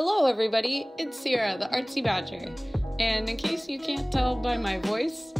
Hello, everybody. It's Sierra, the Artsy Badger. And in case you can't tell by my voice,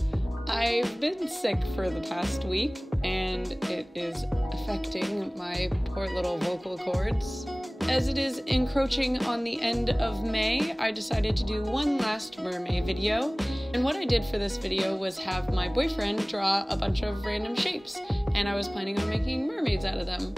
I've been sick for the past week and it is affecting my poor little vocal cords. As it is encroaching on the end of May, I decided to do one last mermaid video. And what I did for this video was have my boyfriend draw a bunch of random shapes, and I was planning on making mermaids out of them.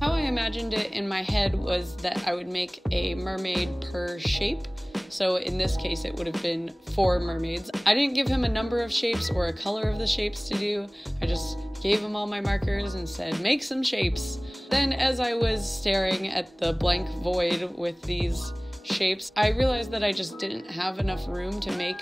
How I imagined it in my head was that I would make a mermaid per shape. So in this case, it would have been four mermaids. I didn't give him a number of shapes or a color of the shapes to do. I just gave him all my markers and said, make some shapes. Then as I was staring at the blank void with these shapes, I realized that I just didn't have enough room to make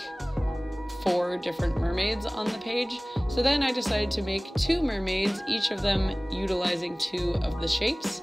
four different mermaids on the page. So then I decided to make two mermaids, each of them utilizing two of the shapes.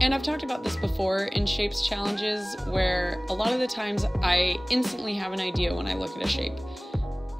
And I've talked about this before in shapes challenges where a lot of the times I instantly have an idea when I look at a shape.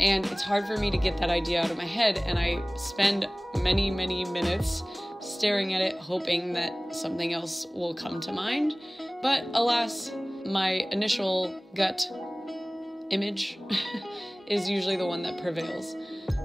And it's hard for me to get that idea out of my head, and I spend many, many minutes staring at it, hoping that something else will come to mind. But alas, my initial gut image is usually the one that prevails.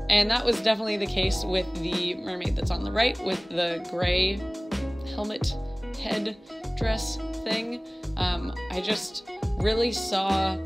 And that was definitely the case with the mermaid that's on the right with the gray helmet head dress thing. Um, I just really saw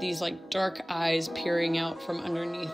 these like dark eyes peering out from underneath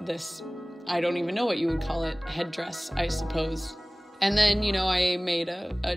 this, I don't even know what you would call it, headdress, I suppose. And then, you know, I made a, a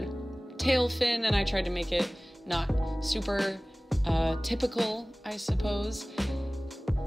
tail fin and I tried to make it not super uh, typical, I suppose.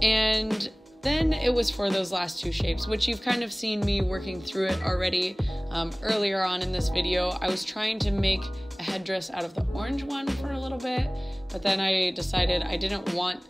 And then it was for those last two shapes, which you've kind of seen me working through it already um, earlier on in this video. I was trying to make a headdress out of the orange one for a little bit, but then I decided I didn't want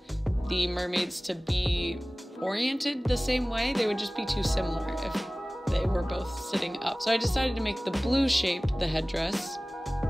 the mermaids to be oriented the same way. They would just be too similar if they were both sitting up. So I decided to make the blue shape the headdress.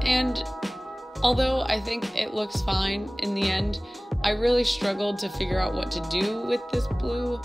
And although I think it looks fine in the end, I really struggled to figure out what to do with this blue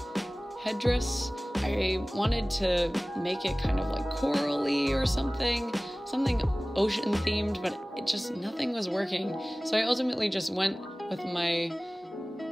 headdress. I wanted to make it kind of like corally or something, something ocean themed, but it just nothing was working. So I ultimately just went with my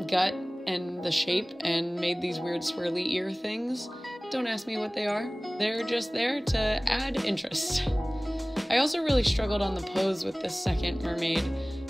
gut and the shape and made these weird swirly ear things. Don't ask me what they are. They're just there to add interest. I also really struggled on the pose with this second mermaid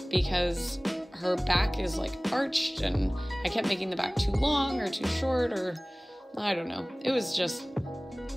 because her back is like arched and I kept making the back too long or too short or I don't know. It was just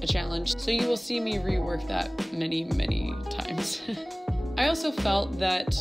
a challenge. So you will see me rework that many, many times. I also felt that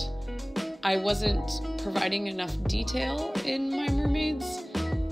I wasn't providing enough detail in my mermaids.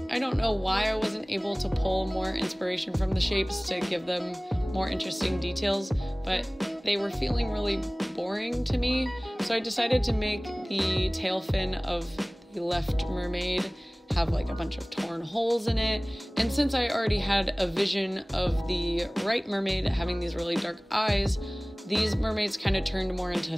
I don't know why I wasn't able to pull more inspiration from the shapes to give them more interesting details, but they were feeling really boring to me. So I decided to make the tail fin of the left mermaid have like a bunch of torn holes in it. And since I already had a vision of the right mermaid having these really dark eyes, these mermaids kind of turned more into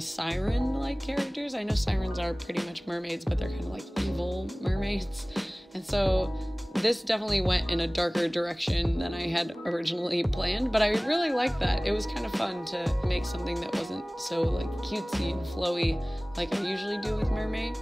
siren like characters. I know sirens are pretty much mermaids, but they're kind of like evil mermaids. And so this definitely went in a darker direction than I had originally planned, but I really liked that. It was kind of fun to make something that wasn't so like cutesy and flowy like I usually do with Mermaid.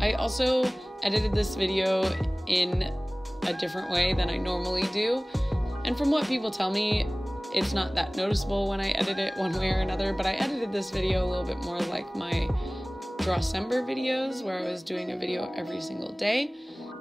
I also edited this video in a different way than I normally do. And from what people tell me, it's not that noticeable when I edit it one way or another, but I edited this video a little bit more like my Drawcember videos where I was doing a video every single day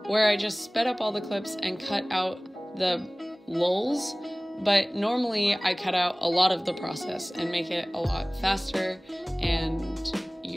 where I just sped up all the clips and cut out the lulls. But normally I cut out a lot of the process and make it a lot faster, and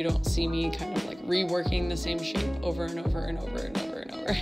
you don't see me kind of like reworking the same shape over and over and over and over and over.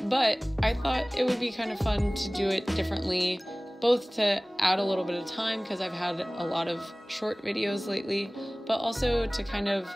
but I thought it would be kind of fun to do it differently, both to add a little bit of time because I've had a lot of short videos lately, but also to kind of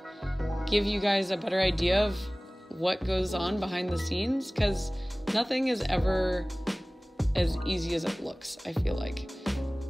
give you guys a better idea of what goes on behind the scenes because nothing is ever as easy as it looks, I feel like.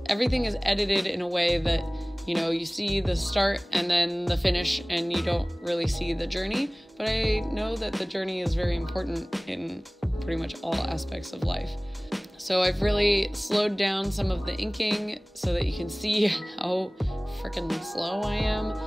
Everything is edited in a way that, you know, you see the start and then the finish and you don't really see the journey. But I know that the journey is very important in pretty much all aspects of life. So I've really slowed down some of the inking so that you can see how freaking slow I am.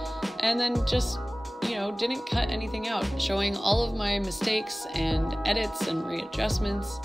And then just you know, didn't cut anything out, showing all of my mistakes and edits and readjustments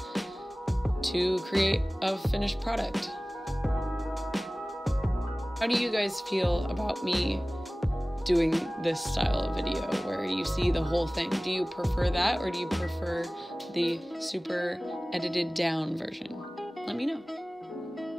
to create a finished product. How do you guys feel about me doing this style of video where you see the whole thing? Do you prefer that or do you prefer the super edited down version? Let me know.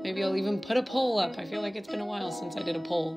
Maybe I'll even put a poll up. I feel like it's been a while since I did a poll.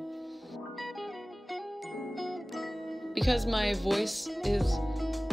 Because my voice is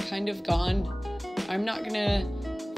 kind of gone, I'm not gonna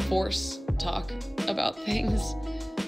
force talk about things.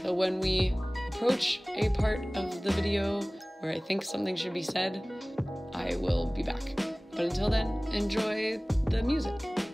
So when we approach a part of the video where I think something should be said, I will be back. But until then, enjoy the music.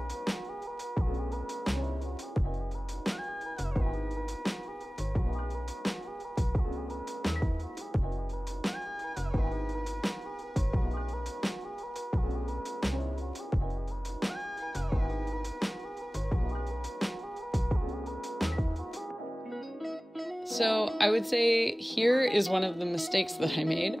So I would say here is one of the mistakes that I made.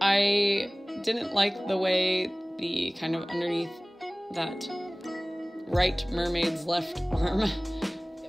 I didn't like the way the kind of underneath that right mermaid's left arm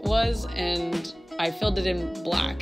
was, and I filled it in black,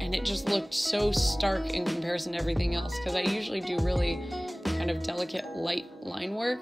and it just looked so stark in comparison to everything else because I usually do really kind of delicate light line work.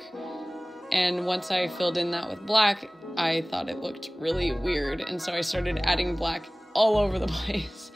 And once I filled in that with black, I thought it looked really weird, and so I started adding black all over the place.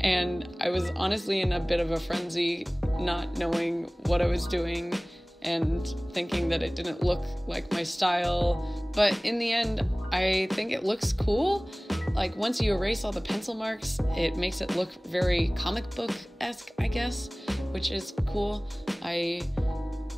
And I was honestly in a bit of a frenzy, not knowing what I was doing and thinking that it didn't look like my style. But in the end, I think it looks cool. Like once you erase all the pencil marks, it makes it look very comic book esque, I guess, which is cool. I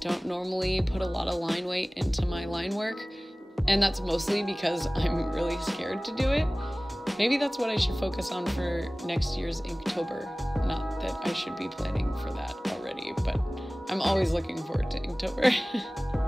don't normally put a lot of line weight into my line work, and that's mostly because I'm really scared to do it. Maybe that's what I should focus on for next year's Inktober. Not that I should be planning for that already, but I'm always looking forward to Inktober.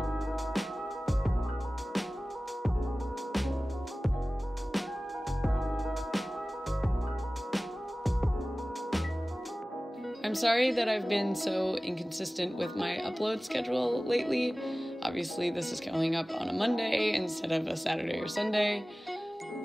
I'm sorry that I've been so inconsistent with my upload schedule lately. Obviously, this is going up on a Monday instead of a Saturday or Sunday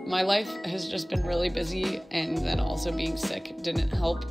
my life has just been really busy, and then also being sick didn't help.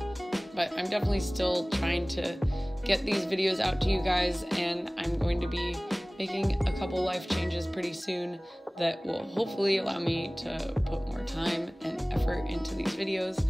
But I'm definitely still trying to get these videos out to you guys, and I'm going to be making a couple life changes pretty soon that will hopefully allow me to put more time and effort into these videos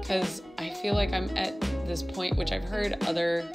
because I feel like I'm at this point, which I've heard other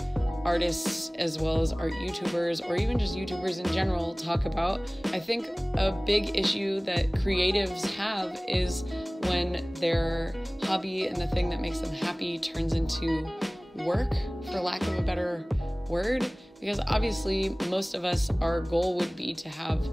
artists as well as art YouTubers or even just YouTubers in general talk about. I think a big issue that creatives have is when their hobby and the thing that makes them happy turns into work, for lack of a better word. Because obviously, most of us, our goal would be to have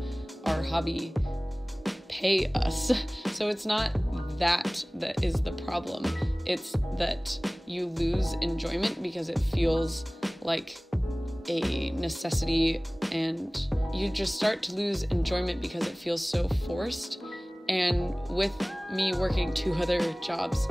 our hobby pay us. So it's not that that is the problem. It's that you lose enjoyment because it feels like a necessity and you just start to lose enjoyment because it feels so forced. And with me working two other jobs,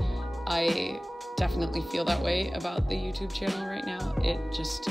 I definitely feel that way about the YouTube channel right now. It just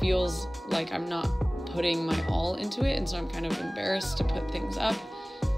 feels like I'm not putting my all into it, and so I'm kind of embarrassed to put things up.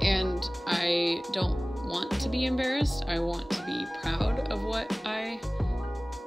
And I don't want to be embarrassed. I want to be proud of what I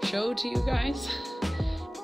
show to you guys.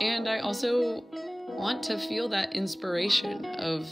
And I also want to feel that inspiration of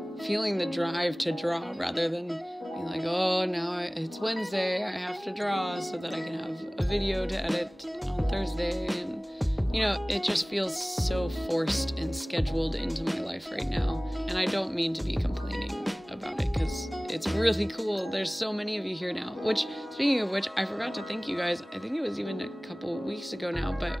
feeling the drive to draw rather than being like, oh, now it's Wednesday, I have to draw so that I can have a video to edit on Thursday and you know, it just feels so forced and scheduled into my life right now. And I don't mean to be complaining about it because it's really cool. There's so many of you here now. Which, speaking of which, I forgot to thank you guys. I think it was even a couple weeks ago now, but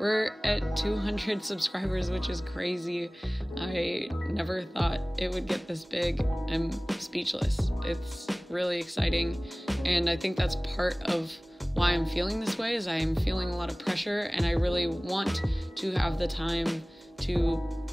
we're at 200 subscribers, which is crazy. I never thought it would get this big. I'm speechless. It's really exciting. And I think that's part of why I'm feeling this way is I am feeling a lot of pressure and I really want to have the time to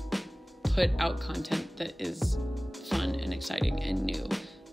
put out content that is exciting and new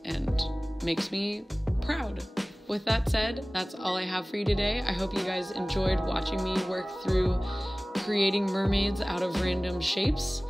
and makes me proud. With that said, that's all I have for you today. I hope you guys enjoyed watching me work through creating mermaids out of random shapes.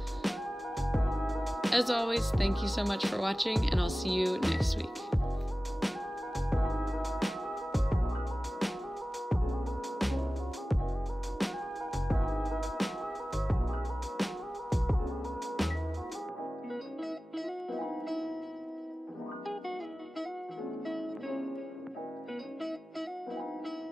As always, thank you so much for watching, and I'll see you next week.